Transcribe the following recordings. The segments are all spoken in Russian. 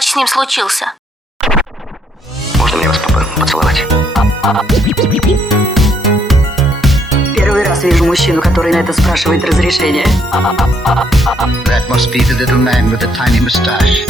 значит, с ним случился? Можно мне вас поп- поцеловать? Первый раз вижу мужчину, который на это спрашивает разрешение. That must be the little man with the tiny mustache.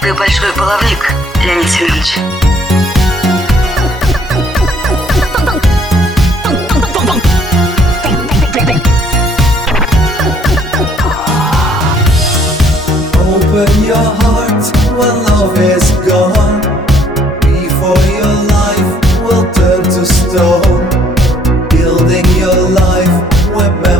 Ты большой баловник, Леонид Семенович. 기여하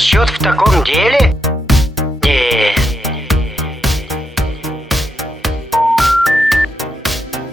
Расчет в таком деле? Нет.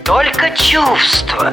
Только чувства.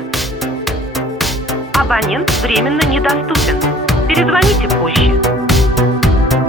Абонент временно недоступен. Перезвоните позже.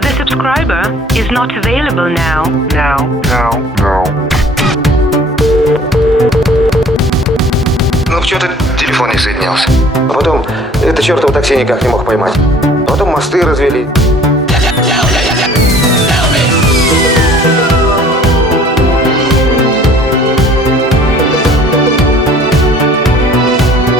The subscriber is not available now. Now, now, now. Ну, что-то телефон не соединялся. А потом это чертово такси никак не мог поймать. Потом мосты развели.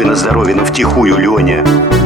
Люби себе на здоровье, но втихую, Леня.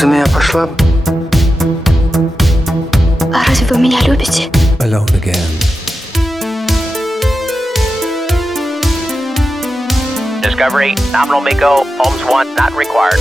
За меня пошла? А разве вы меня любите? Alone again. Discovery, nominal Miko, Holmes 1, not required.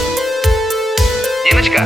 Ниночка!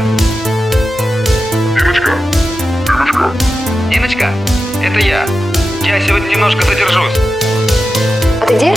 Ниночка! Ниночка! Ниночка! Это я. Я сегодня немножко задержусь. А ты где?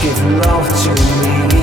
Give love to me.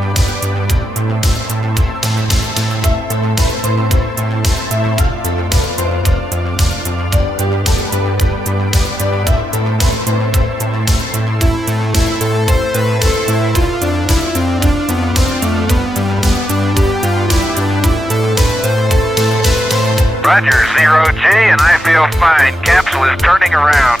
Roger, zero G, and I feel fine. Capsule is turning around.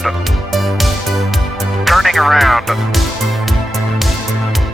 Turning around.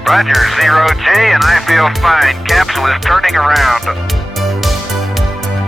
Roger, zero G, and I feel fine. Capsule is turning around.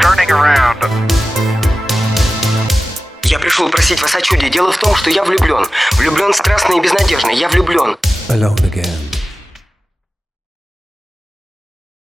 Turning around. Я пришел просить вас о чуде. Дело в том, что я влюблен. Влюблен страстно и безнадежно. Я влюблен. Alone again.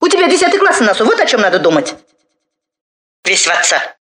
У тебя десятый класс на носу, вот о чем надо думать. Весь в отца.